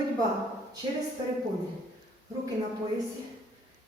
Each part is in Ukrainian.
Ходьба через перепони. Руки на поясі,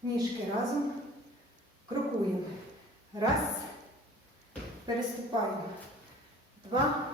ніжки разом. Крокуємо. Раз. Переступаємо. Два.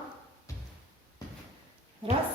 Раз.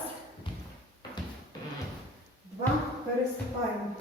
Два. Переступаємо.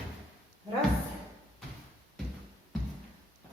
Раз.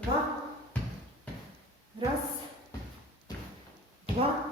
Два. Раз. Два.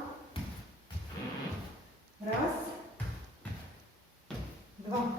Раз. Два.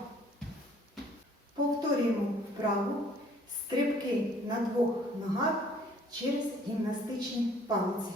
Повторюємо вправу стрибки на двох ногах через гімнастичні палиці.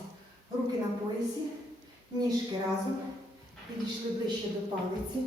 Руки на поясі, ніжки разом, підійшли ближче до палиці,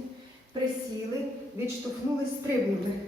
присіли, відштовхнули, стрибнули.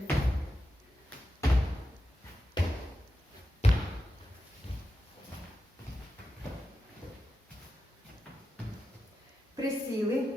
Присіли,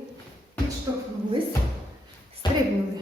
відштовхнулись, стрибнули.